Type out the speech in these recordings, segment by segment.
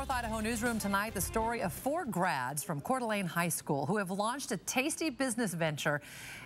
North Idaho Newsroom tonight, the story of four grads from Coeur d'Alene High School who have launched a tasty business venture,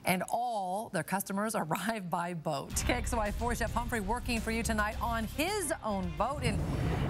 and all their customers arrive by boat. KXLY4 Jeff Humphrey working for you tonight on his own boat. And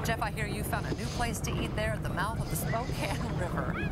Jeff, I hear you found a new place to eat there at the mouth of the Spokane River.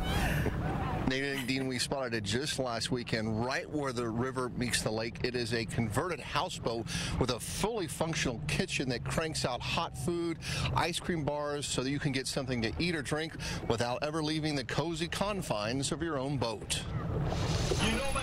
Nadine, Dean, we spotted it just last weekend, right where the river meets the lake. It is a converted houseboat with a fully functional kitchen that cranks out hot food, ice cream bars, so that you can get something to eat or drink without ever leaving the cozy confines of your own boat. You know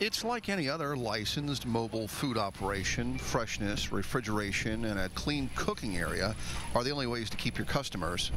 It's like any other licensed mobile food operation. Freshness, refrigeration, and a clean cooking area are the only ways to keep your customers.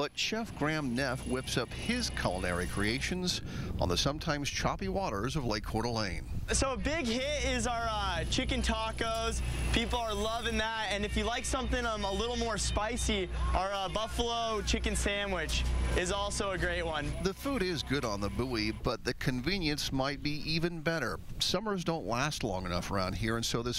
But Chef Graham Neff whips up his culinary creations on the sometimes choppy waters of Lake Coeur d'Alene. So a big hit is our uh, chicken tacos. People are loving that. And if you like something um, a little more spicy, our uh, buffalo chicken sandwich is also a great one. The food is good on the buoy, but the convenience might be even better. Summers don't last long enough around here, and so this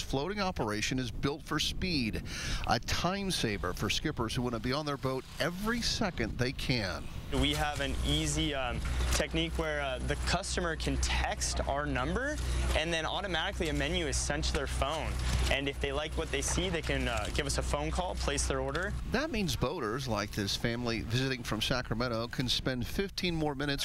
floating operation is built for speed. A time saver for skippers who want to be on their boat every second they can. We have an easy um, technique where uh, the customer can text our number and then automatically a menu is sent to their phone. And if they like what they see, they can uh, give us a phone call, place their order. That means boaters like this family visiting from Sacramento can spend 15 more minutes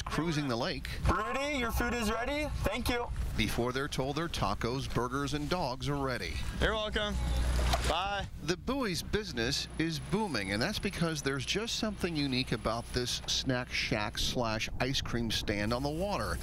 cruising the lake. Rudy, your food is ready. Thank you. Before they're told their tacos, burgers, and dogs are ready. You're welcome. Bye. The buoy's business is booming, and that's because there's just something unique about this snack shack slash ice cream stand on the water.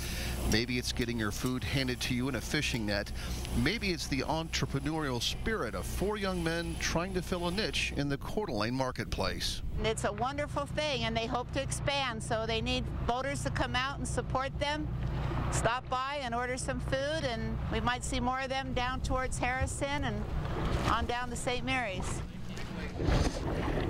Maybe it's getting your food handed to you in a fishing net. Maybe it's the entrepreneurial spirit of four young men trying to fill a niche in the Coeur d'Alene marketplace. It's a wonderful thing, and they hope to expand, so they need voters to come out and support them. Stop by and order some food, and we might see more of them down towards Harrison and on down to St. Maries.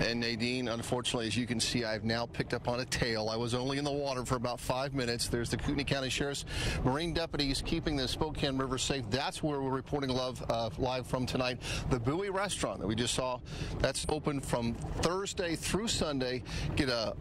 And Nadine, unfortunately, as you can see, I've now picked up on a tail. I was only in the water for about five minutes. There's the Kootenai County Sheriff's Marine deputies keeping the Spokane River safe. That's where we're reporting love, uh, live from tonight. The Buoy Restaurant that we just saw, that's open from Thursday through Sunday. Get a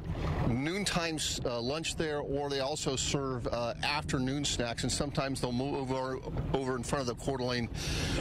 noontime uh, lunch there, or they also serve uh, afternoon snacks, and sometimes they'll move over, over in front of the Coeur d'Alene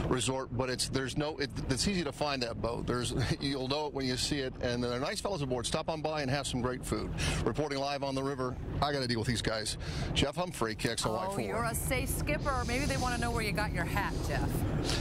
Resort. But it's there's no, it, it's easy to find that boat. There's you'll know it when you see it and they're nice fellows aboard. Stop on by and have some great food. Reporting live on the river, I got to deal with these guys. Jeff Humphrey, KXLY4. Oh, you're a safe skipper. Maybe they want to know where you got your hat, Jeff.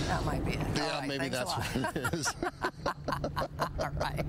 That might be it. Yeah, right, maybe that's what it is. All right.